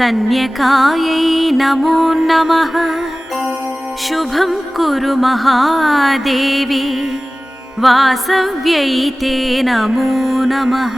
कन्यकायै नमो नमः। शुभं कुरु महादेवी। वासव्यै ते नमो नमः।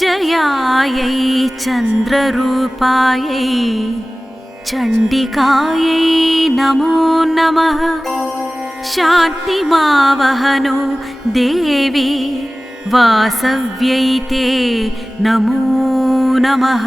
जयायै चन्द्ररूपायै। चण्डिकायै नमो नमः। शान्तिमावहनो देवी। वासव्यै ते नमो नमः।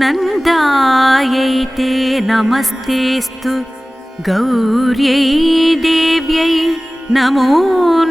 नन्दायै ते नमस्तेस्तु गौर्यै देव्यै नमो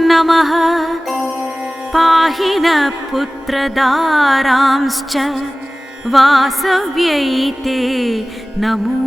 नमः। पाहि न पुत्रदारांश्च वासव्यै ते नमो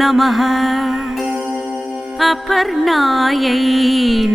नमः। अपर्णायै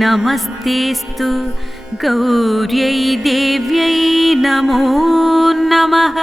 नमस्तेस्तु गौर्यै देव्यै नमो नमः।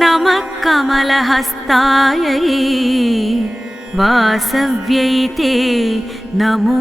नमः कमलहस्तायै वासव्यै ते नमो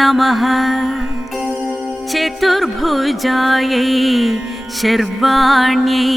नमः। चतुर्भुजायै शर्वाण्यै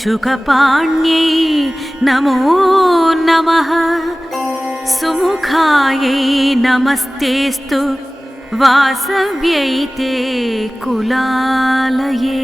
शुकपाण्यै नमो नमः। सुमुखायै नमस्तेस्तु वासव्यै ते कुलालये।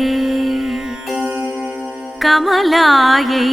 कमलायै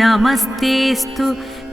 नमस्तेस्तु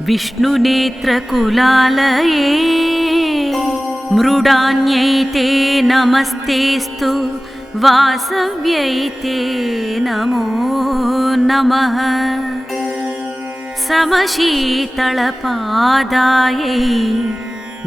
विष्णुनेत्रकुलालये। मृडान्यै ते नमस्तेस्तु वासव्यै ते नमो नमः। समशीतलपादायै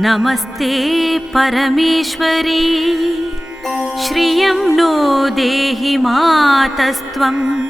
नमस्ते परमेश्वरी। श्रियं नो देहि मातस्त्वं।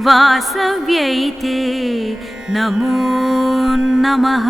वासव्यै ते नमो नमः।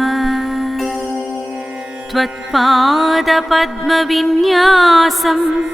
त्वत्पादपद्मविन्यासं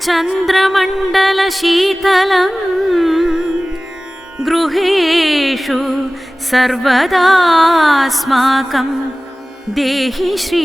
चन्द्रमण्डलशीतलम् गृहेषु सर्वदास्माकं देहि श्री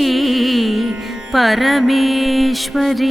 परमेश्वरी।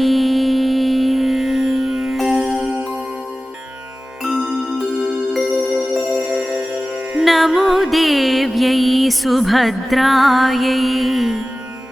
नमो देव्यै सुभद्रायै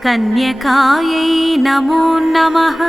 कन्यकायै नमो नमः।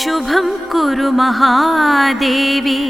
शुभं कुरु महादेवी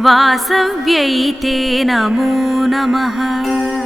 वासव्यै ते नमो नमः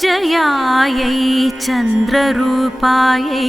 जयायै चन्द्ररूपायै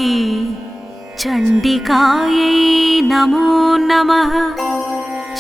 चण्डिकायै नमो नमः।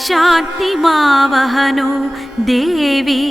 शान्तिमावहनो देवी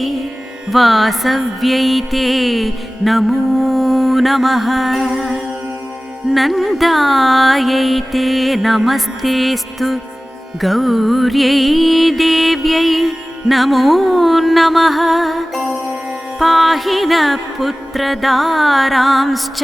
वासव्यै ते नमो नमः। नन्दायै ते नमस्तेस्तु गौर्यै देव्यै नमो नमः पाहि न पुत्रदारांश्च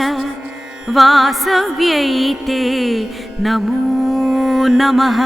वासव्यै ते नमो नमः।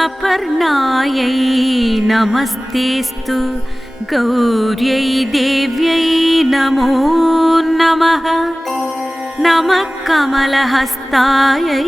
अपर्णायै नमस्तेस्तु गौर्यै देव्यै नमो नमः। नमः कमलहस्तायै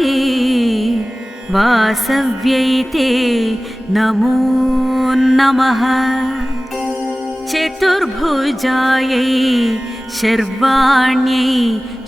वासव्यै ते नमो नमः चतुर्भुजायै शर्वाण्यै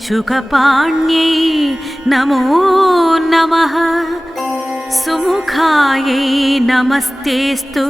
शुकपाण्यै नमो नमः। सुमुखायै नमस्तेस्तु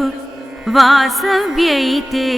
वासव्यै ते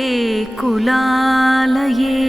कुलालये।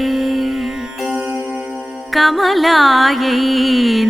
कमलायै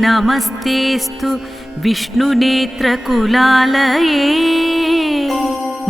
नमस्तेस्तु विष्णुनेत्रकुलालये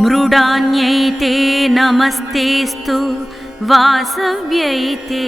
मृडान्यै ते नमस्तेस्तु वासव्यै ते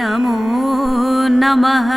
नमो नमः।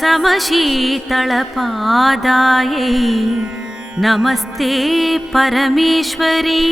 समशीतलपादायै नमस्ते परमेश्वरी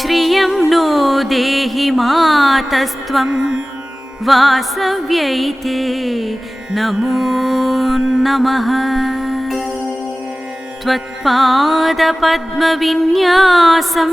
श्रियं नो देहि मातस्त्वं वासव्यै ते नमो नमः त्वत्पादपद्मविन्यासं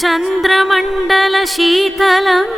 चन्द्रमण्डलशीतलम्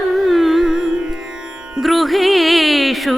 गृहेषु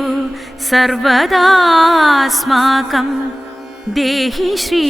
सर्वदास्माकं देहि श्री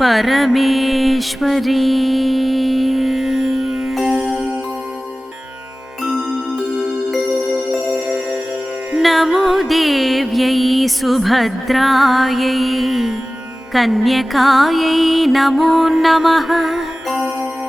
परमेश्वरी। नमो देव्यै सुभद्रायै कन्यकायै नमो नमः।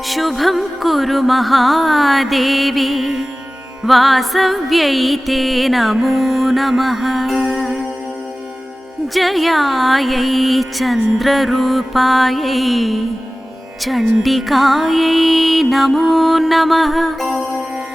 शुभं कुरु महादेवी। वासव्यै ते नमो नमः। जयायै चन्द्ररूपायै। चण्डिकायै नमो नमः।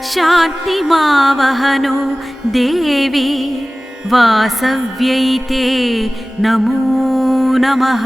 शान्तिमावहनो देवी। वासव्यै ते नमो नमः।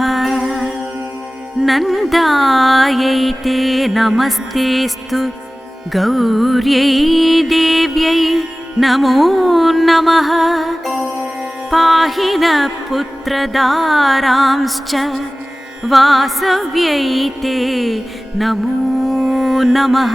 नन्दायै ते नमस्तेस्तु गौर्यै देव्यै नमो नमः। पाहि नः पुत्रदारांश्च वासव्यै ते नमो नमः।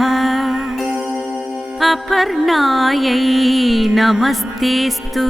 अपर्णायै नमस्तेस्तु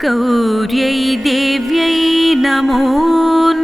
गौर्यै देव्यै नमो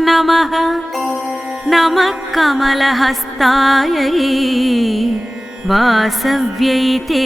नमः। नमः कमलहस्तायै वासव्यै ते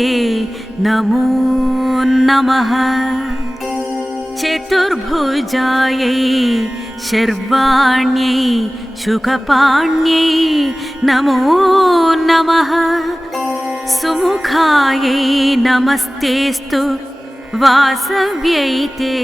नमो नमः। चतुर्भुजायै शर्वाण्यै शुकपाण्यै नमो नमः। सुमुखायै नमस्तेस्तु वासव्यै ते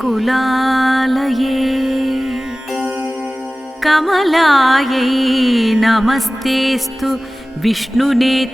कुलालये। कमलायै नमस्तेस्तु विष्णुनेत्रकुलालये।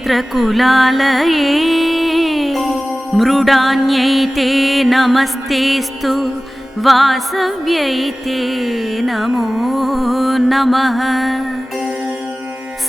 मृडान्यै ते नमस्तेस्तु वासव्यै ते नमो नमः।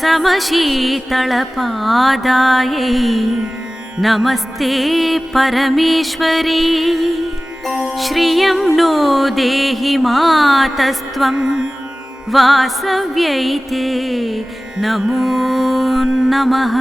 समशीतलपादायै नमस्ते परमेश्वरी। श्रियं नो देहि मातस्त्वं। वासव्यै ते नमो नमः।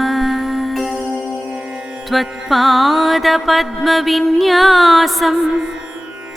त्वत्पादपद्मविन्यासं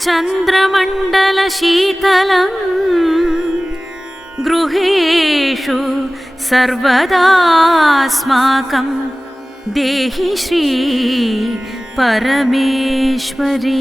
चन्द्रमण्डलशीतलम् गृहेषु सर्वदास्माकं देहि श्री परमेश्वरी।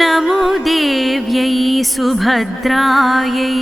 नमो देव्यै सुभद्रायै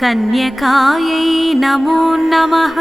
कन्यकायै नमो नमः।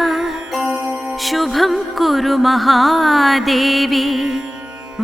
शुभं कुरु महादेवी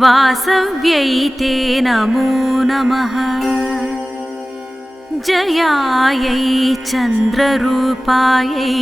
वासव्यै ते नमो नमः जयायै चन्द्ररूपायै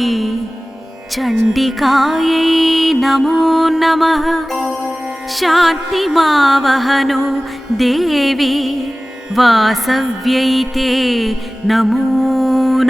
चण्डिकायै नमो नमः। शान्तिमावहनो देवी वासव्यै ते नमो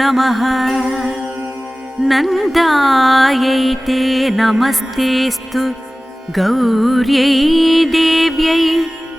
नमः। नन्दायै ते नमस्तेस्तु गौर्यै देव्यै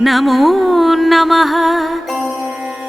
नमो नमः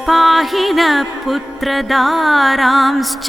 पाहि नः पुत्रदारांश्च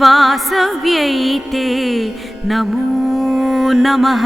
वासव्यै ते नमो नमः।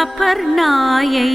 अपर्णायै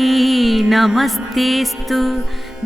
नमस्तेस्तु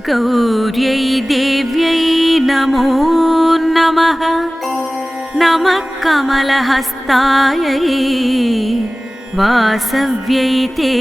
गौर्यै देव्यै नमो नमः। नमः कमलहस्तायै वासव्यै ते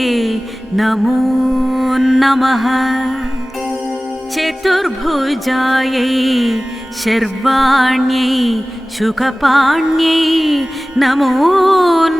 नमो नमः चतुर्भुजायै शर्वाण्यै शुकपाण्यै नमो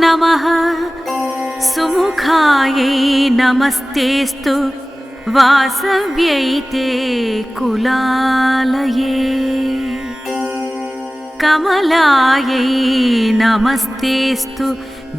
नमः। सुमुखायै नमस्तेस्तु वासव्यै ते कुलालये। कमलायै नमस्तेस्तु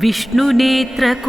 विष्णुनेत्रकुलालये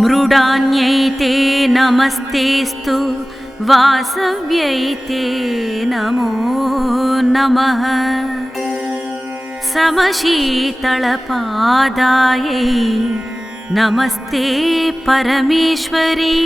मृडान्यै ते नमस्तेस्तु वासव्यै ते नमो नमः। समशीतलपादायै नमस्ते परमेश्वरी।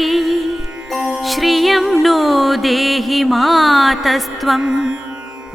श्रियं नो देहि मातस्त्वं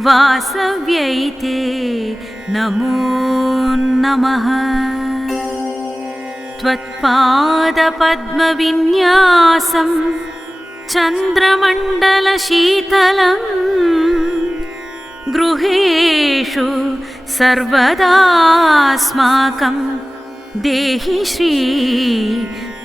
वासव्यै ते नमो नमः त्वत्पादपद्मविन्यासं चन्द्रमण्डलशीतलम् गृहेषु सर्वदास्माकं देहि श्री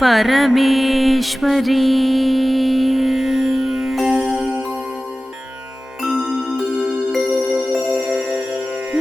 परमेश्वरी।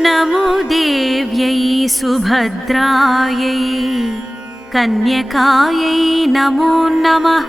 नमो देव्यै सुभद्रायै कन्यकायै नमो नमः।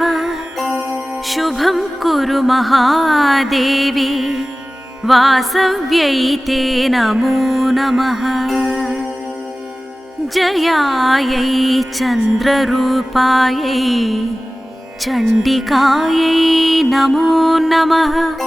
शुभं कुरु महादेवी। वासव्यै ते नमो नमः। जयायै चन्द्ररूपायै। चण्डिकायै नमो नमः।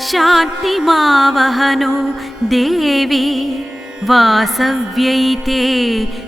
शान्तिमावहनो देवी। वासव्यै ते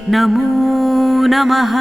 नमो नमः।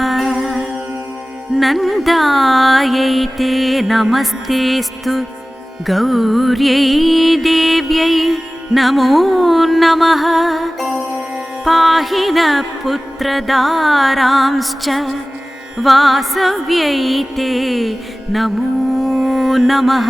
नन्दायै ते नमस्तेस्तु गौर्यै देव्यै नमो नमः। पाहि न पुत्रदारांश्च वासव्यै ते नमो नमः।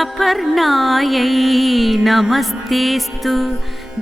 अपर्णायै नमस्तेस्तु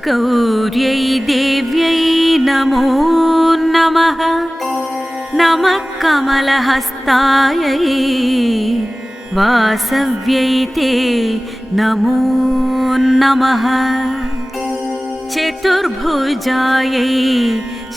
गौर्यै देव्यै नमो नमः। नमः कमलहस्तायै वासव्यै ते नमो नमः। चतुर्भुजायै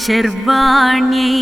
शर्वाण्यै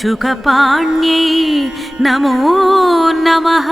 शुकपाण्यै नमो नमः।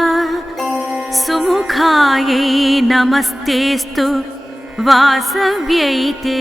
सुमुखायै नमस्तेस्तु वासव्यै ते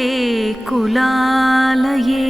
कुलालये।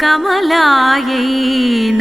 कमलायै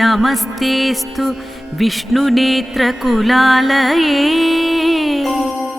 नमस्तेस्तु विष्णुनेत्रकुलालये।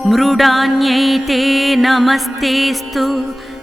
मृडान्यै ते नमस्तेस्तु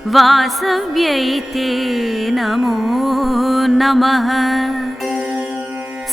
वासव्यै ते नमो नमः।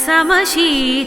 समशीतलपादायै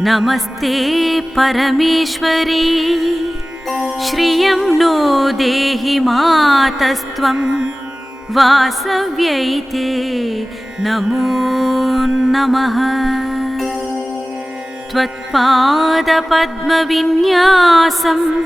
नमस्ते परमेश्वरी। श्रियं नो देहि मातस्त्वं। वासव्यै ते नमो नमः। त्वत्पादपद्मविन्यासं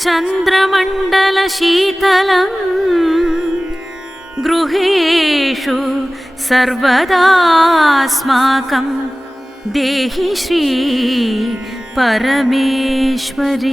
चन्द्रमण्डलशीतलम् गृहेषु सर्वदास्माकं देहि श्री परमेश्वरी।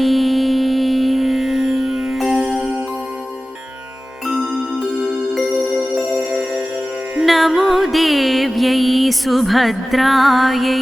नमो देव्यै सुभद्रायै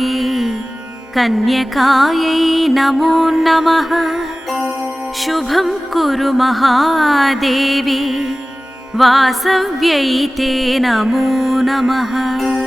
कन्यकायै नमो नमः। शुभं कुरु महादेवी वासव्यै ते नमो नमः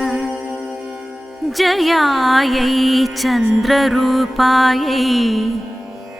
जयायै चन्द्ररूपायै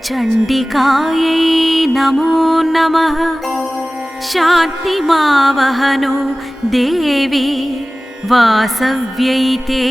चण्डिकायै नमो नमः। शान्तिमावहनो देवी वासव्यै ते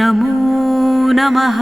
नमो नमः।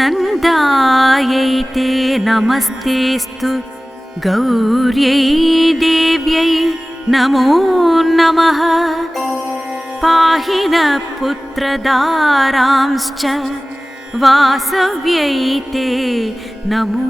नन्दायै ते नमस्तेस्तु गौर्यै देव्यै नमो नमः पाहि न पुत्रदारांश्च वासव्यै ते नमो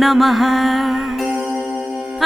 नमः।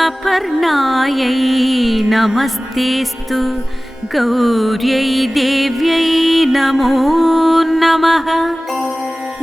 अपर्णायै नमस्तेस्तु गौर्यै देव्यै नमो नमः।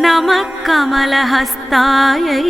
नमः कमलहस्तायै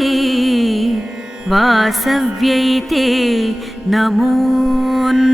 वासव्यै ते नमो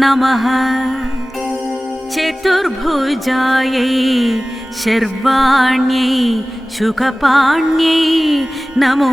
नमः चतुर्भुजायै शर्वाण्यै शुकपाण्यै नमो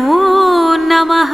नमः।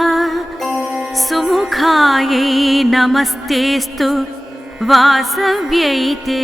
सुमुखायै नमस्तेस्तु वासव्यै ते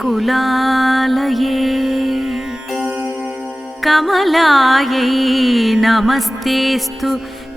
कुलालये। कमलायै नमस्तेस्तु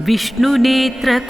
विष्णुनेत्रकुलालये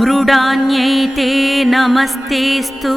मृडान्यै ते नमस्तेस्तु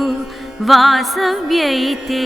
वासव्यै ते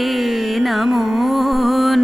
नमो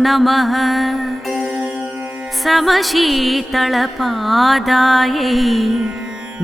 नमः। समशीतलपादायै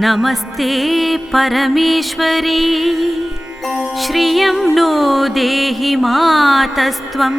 नमस्ते परमेश्वरी श्रियं नो देहि मातस्त्वं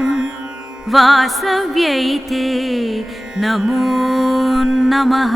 वासव्यै ते नमो नमः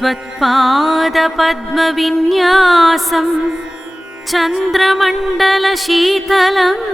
त्वत्पादपद्मविन्यासं चन्द्रमण्डलशीतलम्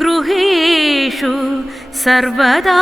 गृहेषु सर्वदास्माकं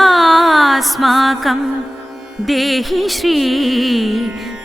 देहि श्री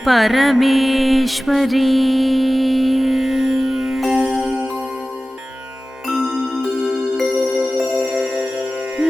परमेश्वरी।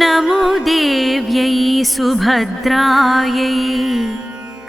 नमो देव्यै सुभद्रायै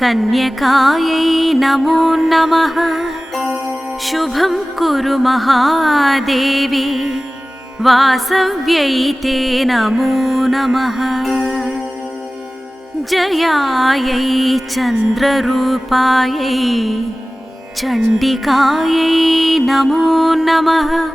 कन्यकायै नमो नमः। शुभं कुरु महादेवी। वासव्यै ते नमो नमः। जयायै चन्द्ररूपायै। चण्डिकायै नमो नमः।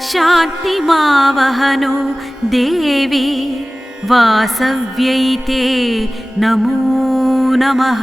शान्तिमावहनो देवी। वासव्यै ते नमो नमः।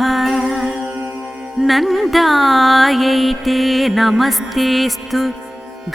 नन्दायै ते नमस्तेस्तु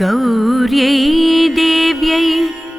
गौर्यै देव्यै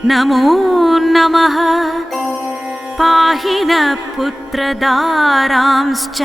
नमो नमः। पाहि न पुत्रदारांश्च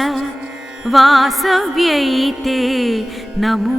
वासव्यै ते नमो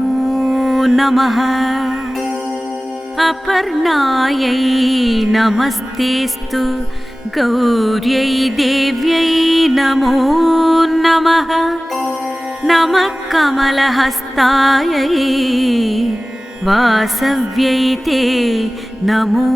नमः। अपर्णायै नमस्तेस्तु गौर्यै देव्यै नमो नमः। नमः कमलहस्तायै वासव्यै ते नमो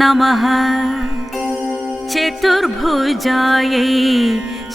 नमः। चतुर्भुजायै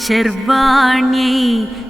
शर्वाण्यै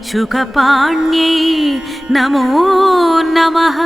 शुकपाण्यै नमो नमः।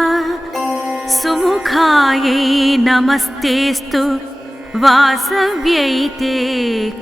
सुमुखायै नमस्तेस्तु वासव्यै ते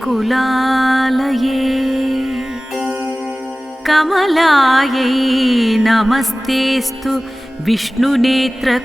कुलालये। कमलायै नमस्तेस्तु विष्णुनेत्रकुलालये।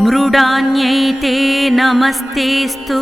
मृडान्यै ते नमस्तेस्तु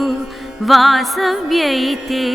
वासव्यै ते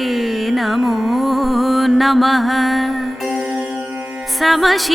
नमो नमः। समशीतलपादायै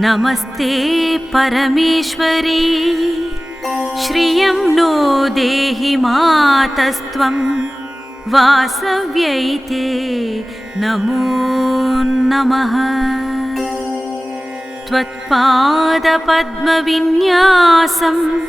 नमस्ते परमेश्वरी। श्रियं नो देहि मातस्त्वं। वासव्यै ते नमो नमः। त्वत्पादपद्मविन्यासं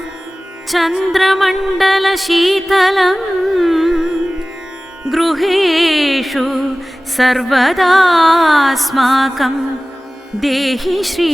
चन्द्रमण्डलशीतलम् गृहेषु सर्वदास्माकं देहि श्री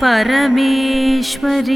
परमेश्वरी